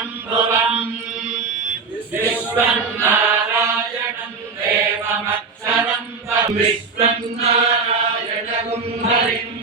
शम्भुवम् विश्वन्नारायणम् देवमक्षरम् विश्वन्नारायणगुं हरिम्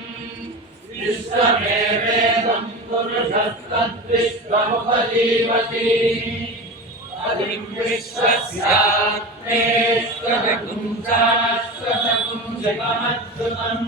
विश्वमेवेदम् पुरुषस्तद्विश्वमुपजीवति अधिं विश्वस्यात्मेश्वरगुं शाश्वतगुं शिवमच्युतम्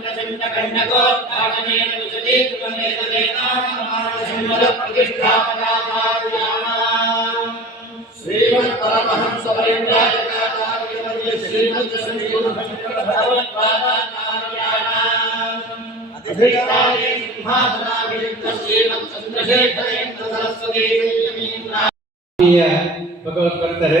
ಭಗವತ್ಕರ್ತರೆ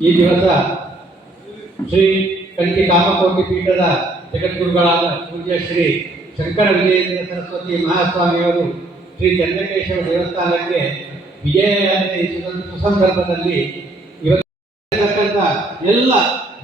ಈ ದಿವಸ ಶ್ರೀ ಕಣಿಕೆ ಕಾಮಕೋಟಿ ಪೀಠದ ಜಗದ್ಗುರುಗಳಾದ ಪೂಜ್ಯ ಶ್ರೀ ಶಂಕರ ವಿಜಯೇಂದ್ರ ಸರಸ್ವತಿ ಮಹಾಸ್ವಾಮಿಯವರು ಶ್ರೀ ಚಂದ್ರಕೇಶವ ದೇವಸ್ಥಾನಕ್ಕೆ ಸುಸಂ- ಸುಸಂದರ್ಭದಲ್ಲಿ ಇವತ್ತು ಎಲ್ಲ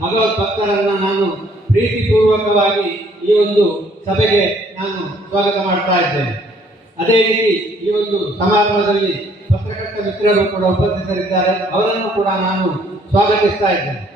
ಭಗವತ್ ಭಕ್ತರನ್ನ ನಾನು ಪ್ರೀತಿಪೂರ್ವಕವಾಗಿ ಈ ಒಂದು ಸಭೆಗೆ ನಾನು ಸ್ವಾಗತ ಮಾಡ್ತಾ ಇದ್ದೇನೆ. ಅದೇ ರೀತಿ ಈ ಒಂದು ಸಮಾರಂಭದಲ್ಲಿ ಪತ್ರಕರ್ತ ಮಿತ್ರರು ಕೂಡ ಉಪಸ್ಥಿತರಿದ್ದಾರೆ. ಅವರನ್ನು ಕೂಡ ನಾನು ಸ್ವಾಗತಿಸ್ತಾ ಇದ್ದೇನೆ.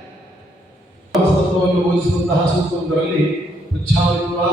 ತತ್ವವನ್ನು ಬೋಧಿಸುವಂತಹ ಸೂತ್ರವೊಂದರಲ್ಲಿ ಪೃಚ್ಛಾಮಿತ್ವಾ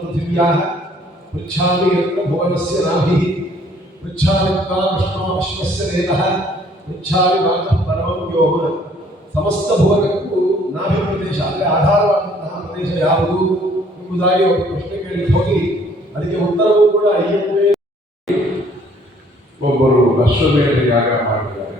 ಪೃಥಿವ್ಯಾ ಪೃಚ್ಛಾಮಿ ಯತ್ರ ಭುವನಸ್ಯ ನಾಭಿ ಪೃಚ್ಛಾಮಿತ್ವಾ ವಿಷ್ಣು ವಿಶ್ವಸ್ಯ ವೇದಃ ಸಮಸ್ತ ಭುವನಕ್ಕೂ ನಾಭಿ ಪ್ರದೇಶ, ಅಂದರೆ ಆಧಾರವಾದಂತಹ ಪ್ರದೇಶ ಯಾವುದು ಎಂಬುದಾಗಿ ಒಂದು ಪ್ರಶ್ನೆ ಕೇಳಿ ಹೋಗಿ, ಅದಕ್ಕೆ ಉತ್ತರವೂ ಕೂಡ ಅಯ್ಯಪ್ಪೇ ಒಬ್ಬರು ಅಶ್ವಮೇಧ ಯಾಗ ಮಾಡಿದ್ದಾರೆ.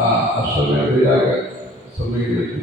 ಆ ಅಶ್ವಮೇಧ ಯಾಗ ಸಮಯದಲ್ಲಿ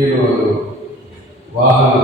ಏನು ಅದು ವಾಹನ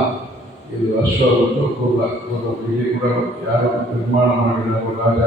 ಇದು ಅಶ್ವ ಮತ್ತು ಕೂರ್ಲ ಇಲ್ಲಿ ಕೂಡ ಯಾರು ನಿರ್ಮಾಣ ಮಾಡಿದ ರಾಜ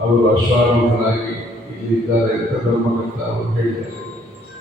ಅವರು ಅಶ್ವಾರೂಢರಾಗಿ ಇಲ್ಲಿ ಇದ್ದಾರೆ ಅಂತ ಧರ್ಮಕರ್ತ ಅವರು ಹೇಳಿದ್ದಾರೆ.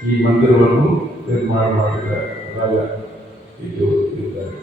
ಈ ಮಂದಿರವನ್ನು ನಿರ್ಮಾಣ ಮಾಡಿದ ರಾಜ ಇದು ಇದ್ದಾರೆ.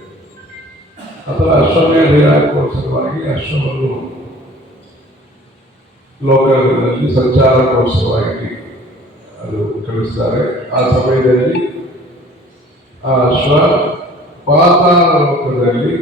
ಅಥವಾ ಅಶ್ವಮೇಧ ಸಲುವಾಗಿ ಅಶ್ವವನ್ನು ಲೋಕದಲ್ಲಿ ಸಂಚಾರಕ್ಕೋಸ್ಕರವಾಗಿ ಅದು ಕಳಿಸ್ತಾರೆ ಆ ಸಮಯದಲ್ಲಿ, ಆ ಶ್ವ ಪಾತಾಳ ಲೋಕದಲ್ಲಿ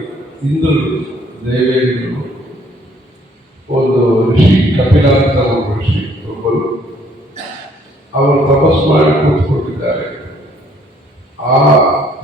ಇಂದ್ರರು ದೇವೇಂದ್ರರು ಒಂದು ಋಷಿ ಕಪಿಲ ಅಂತ ಒಬ್ಬ ಋಷಿ ಒಬ್ಬರು, ಅವರು ತಪಸ್ ಮಾಡಿ ಕೂತ್ಕೊಂಡಿದ್ದಾರೆ ಆ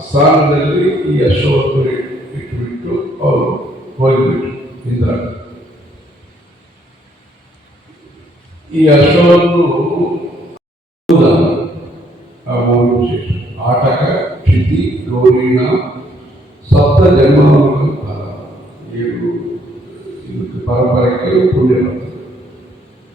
ಸ್ಥಾನದಲ್ಲಿ ಈ ಅಶ್ವವನ್ನು ಇಟ್ಟುಬಿಟ್ಟು ಅವರು ಹೋಗಿಬಿಟ್ರು, ಇಂದ್ರ. ಈ ಅಶ್ವವನ್ನು ಕ್ಷಿತಿ ಗೌರೀಣ ಸಪ್ತ ಜನ್ಮಗಳ ಫಲ ಏಳು ಇದಕ್ಕೆ ಪರಂಪರೆಗೆ ಪುಣ್ಯ ಬರ್ತದೆ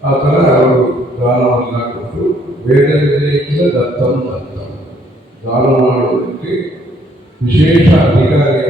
ಆ ಥರ ಅವರು ದಾನವನ್ನ ಕೊಟ್ಟು ವೇದದಲ್ಲಿ ದತ್ತಂ ದತ್ತಂ ದಾನ ಮಾಡುವುದಕ್ಕೆ ವಿಶೇಷ ಅಧಿಕಾರಿ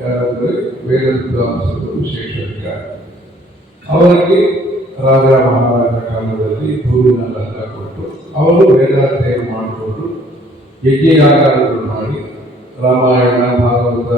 ಯಾರಂದರೆ ವೇದ ವಿದ್ವಾಂಸರು ವಿಶೇಷ ಅಧಿಕಾರಿ ಅವರಿಗೆ ರಾಜ ಮಹಾರಾಜ ಕಾಲದಲ್ಲಿ ಭೂಮಿನೆಲ್ಲ ಕೊಟ್ಟು ಅವರು ವೇದಾಧ್ಯಯನ ಮಾಡಿಕೊಂಡು ಯಜ್ಞಯಾಗಾರಗಳು ಮಾಡಿ ರಾಮಾಯಣ, ಭಾಗವತ,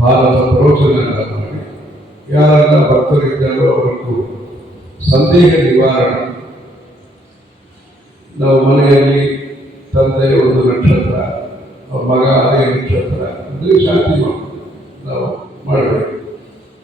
ಭಾರತ ಪ್ರವಚನ ಎಲ್ಲ ಮಾಡಿ ಯಾರೆಲ್ಲ ಭಕ್ತರಿದ್ದಾರೋ ಅವರಿಗೂ ಸಂದೇಹ ನಿವಾರಣೆ. ನಾವು ಮನೆಯಲ್ಲಿ ತಂದೆ ಒಂದು ನಕ್ಷತ್ರ, ಅವ್ರ ಮಗ ಅದೇ ನಕ್ಷತ್ರ ಅಂದರೆ ಶಾಂತಿ ನಾವು ಮಾಡಬೇಕು.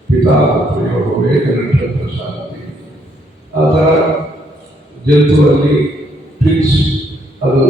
ಪಿತಾ ಪುತ್ರಿಯವರು ಏಕ ನಕ್ಷತ್ರ ಶಾಂತಿ. ಆ ಥರ ಜಂತುವಲ್ಲಿ ಅದು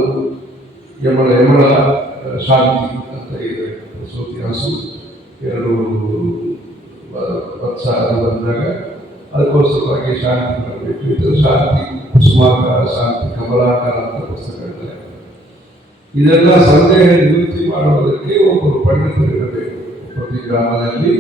ಯಮಳ ಯಮಳ ಶಾಂತಿ. ಸೋತಿ ಹಸು, ಎರಡು ವತ್ಸಾರ ವತ್ಸ ಬಂದಾಗ ಅದಕ್ಕೋಸ್ಕರವಾಗಿ ಶಾಂತಿ ಬರಬೇಕು ಇದು ಶಾಂತಿ, ಕುಸುಮಾಕಾರ, ಶಾಂತಿ, ಕಮಲಾಕಾರ ಅಂತ ಪುಸ್ತಕಗಳಿದೆ ಇದೆಲ್ಲ ಸಂದೇಹ ನಿವೃತ್ತಿ ಮಾಡುವುದಕ್ಕೆ ಒಬ್ಬರು ಪಂಡಿತರು ಇರಬೇಕು. ಪ್ರತಿ ಗ್ರಾಮದಲ್ಲಿ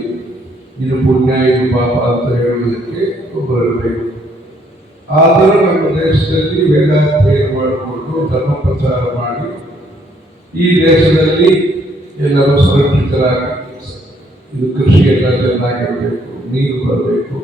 ಇದು ಪುಣ್ಯ, ಇದು ಪಾಪ ಅಂತ ಹೇಳುವುದಕ್ಕೆ ಒಬ್ಬರು ಇರಬೇಕು. ಆದರೂ ನಮ್ಮ ದೇಶದಲ್ಲಿ ವೇದಾಧ್ಯಯನ ಮಾಡಿಕೊಂಡು ಧರ್ಮ ಪ್ರಚಾರ ಮಾಡಿ ಈ ದೇಶದಲ್ಲಿ ಎಲ್ಲರೂ ಸುರಕ್ಷಿತರಾಗಿ ಇದು ಕೃಷಿ ಎಲ್ಲ ಚೆನ್ನಾಗಿರಬೇಕು, ನೀರು ಬರಬೇಕು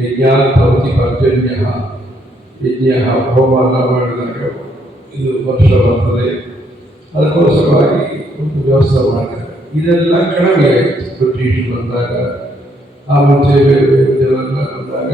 ಯಜ್ಞ ಭವತಿ ಪರ್ಜನ್ಯ ಯಜ್ಞ ಹೋಮ ಎಲ್ಲ ಮಾಡಿದಾಗ ಇದು ವರ್ಷ ಬರ್ತದೆ. ಅದಕ್ಕೋಸ್ಕರವಾಗಿ ಒಂದು ವ್ಯವಸ್ಥೆ ಮಾಡಿದ್ದಾರೆ. ಇದೆಲ್ಲ ಕಡಿಮೆ ಆಯಿತು ಬ್ರಿಟಿಷ್ ಬಂದಾಗ. ಆ ಮುಂಚೆ ಬೇರೆ ಬೇರೆ ಜನರೆಲ್ಲ ಬಂದಾಗ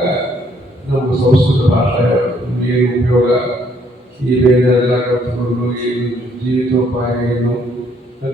ನಮ್ಮ ಸಂಸ್ಕೃತ ಭಾಷೆ, ಏನು ಉಪಯೋಗ? ಈ ವೇದ ಎಲ್ಲ ಕಲ್ತ್ಕೊಂಡು ಈ ಜೀವಿತೋಪಾಯ ಏನು?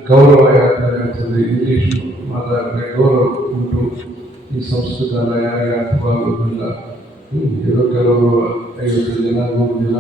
ಗೌರವ ಯಾವ್ತಾರೆ ಇರ್ತದೆ ಇಂಗ್ಲೀಷ್ ಮಾತಾಡಿದ್ರೆ ಗೌರವ ಉಂಟು. ಈ ಸಂಸ್ಕೃತ ಯಾರಿಗೆ ಅರ್ಥವಾಗುವುದಿಲ್ಲ ಏನೋ ಕೆಲವರು ಐವತ್ತು ಜನ, ನೂರು ಜನ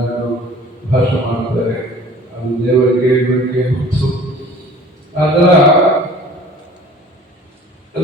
ಭಾಷೆ ಮಾಡ್ತಾರೆ. ಅದು ದೇವರಿಗೆ ಇವರಿಗೆ ಗೊತ್ತು ಅದರ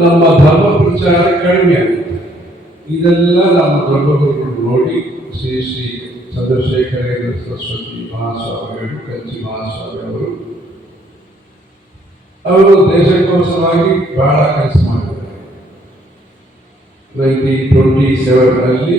ನಮ್ಮ ಧರ್ಮ ಪ್ರಚಾರ ಕಡಿಮೆ ಆಗುತ್ತೆ. ಇದೆಲ್ಲ ನಮ್ಮ ಧರ್ಮಗುರುಗಳು ನೋಡಿ, ಶ್ರೀ ಶ್ರೀ ಚಂದ್ರಶೇಖರೇಂದ್ರ ಸರಸ್ವತಿ ಮಹಾಸ್ವಾಮಿಗಳು ಕಂಚಿ ಮಹಾಸ್ವಾಮಿ ಅವರು ಅವರು ದೇಶಕ್ಕೋಸ್ಕರವಾಗಿ ಬಹಳ ಕೆಲಸ ಮಾಡಿದ್ದಾರೆ. ನೈನ್ಟೀನ್ ಟ್ವೆಂಟಿ ಅಲ್ಲಿ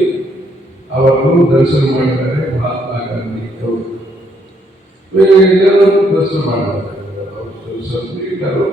ಅವರನ್ನು ದರ್ಶನ ಮಾಡಿದ್ದಾರೆ, ಮಹಾತ್ಮ ಗಾಂಧಿ ಅವರು. ದರ್ಶನ ಮಾಡಿದ್ದಾರೆ. ಅವರು ದರ್ಶನ ಎಲ್ಲರೂ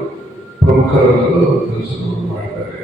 ಪ್ರಮುಖರೆಲ್ಲರೂ ದರ್ಶನವನ್ನು ಮಾಡಿದ್ದಾರೆ.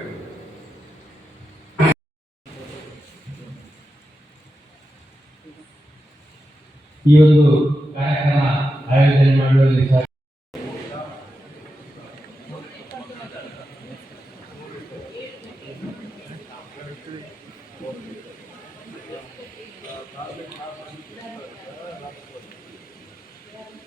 ಈ ಒಂದು ಕಾರ್ಯಕ್ರಮ ಆಯೋಜನೆ ಮಾಡುವಲ್ಲಿ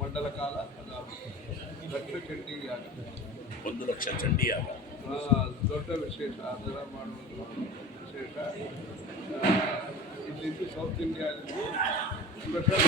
ಮಂಡಲ ಕಾಲ ಲಕ್ಷ ಚಂಡಿಗೆ ಆಗುತ್ತೆ ಒಂದು ಲಕ್ಷ ಚಂಡಿಯಾಗ ಆ, ದೊಡ್ಡ ವಿಶೇಷ ಅದರ ಮಾಡುವುದು ವಿಶೇಷ ಆ, ಇಲ್ಲಿದ್ದು ಸೌತ್ ಇಂಡಿಯಾದಲ್ಲಿ ಸ್ಪೆಷಲ್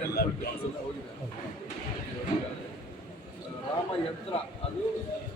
ಎಲ್ಲ ರಾಮ ಯಂತ್ರ ಅದು ಇಲ್ಲಿದ್ದು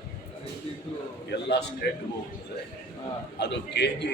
ಎಲ್ಲ ಸ್ಟೇಟ್ಗೂ ಹೋಗ್ತದೆ ಆ, ಅದು ಕೆ ಜಿ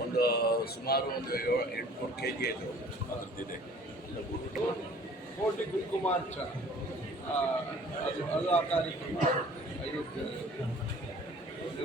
ಒಂದು ಸುಮಾರು ಒಂದು ಏಳು ಎಂಟುನೂರು ಕೆ ಜಿ ಇದು ಅದ್ರದ್ದಿದೆ ಕೋಟಿ ಗುರುಕುಮಾರ್ಚ ಆ, ಅದು ಅದು ಆ ಕಾರ್ಯಕ್ರಮ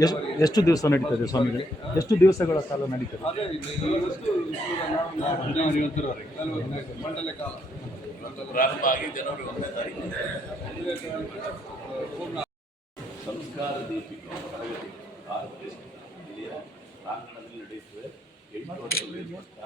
ಎಷ್ಟು ಎಷ್ಟು ದಿವಸ ನಡೀತದೆ ಸ್ವಾಮೀಜಿ ಎಷ್ಟು ದಿವಸಗಳ ಕಾಲ ನಡೀತದೆ ಮಂಡಲ ಕಾಲ ಪ್ರಾರಂಭ ಆಗಿ ಜನವರಿ ಒಂದನೇ ತಾರೀಕು. ಸಂಸ್ಕಾರ ದೀಪಿಕ ತರಗತಿ ಇಲ್ಲಿಯ ಪ್ರಾಂಗಣದಲ್ಲಿ ನಡೆಯುತ್ತವೆ ಎಂಟು ವರ್ಷದಲ್ಲಿ ಇರುವಂಥ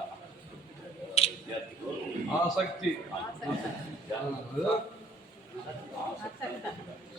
ವಿದ್ಯಾರ್ಥಿಗಳು ಆಸಕ್ತಿ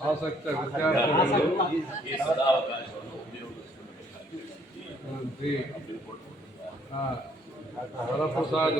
ಆಸಕ್ತ ವಿದ್ಯಾರ್ಥಿಗಳು ಈ ಸದಾವಕಾಶವನ್ನು ಉಪಯೋಗಿಸಬೇಕಾಗಿ ವರಪ್ರಸಾದ್.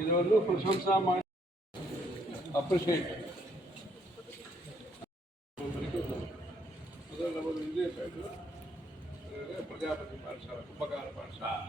ಇದನ್ನು ಪ್ರಶಂಸಾ ಮಾಡಿ. ಅಪ್ರಿಷಿಯೇಟ್ ಪ್ರಜಾಪತಿ ಪಾಠಶಾಲ ಉಪಕಾರ ಪಾಠಶಾಲ.